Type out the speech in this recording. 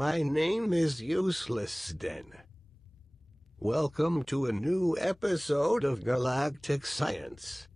My name is Useless Den. Welcome to a new episode of Galactic Science.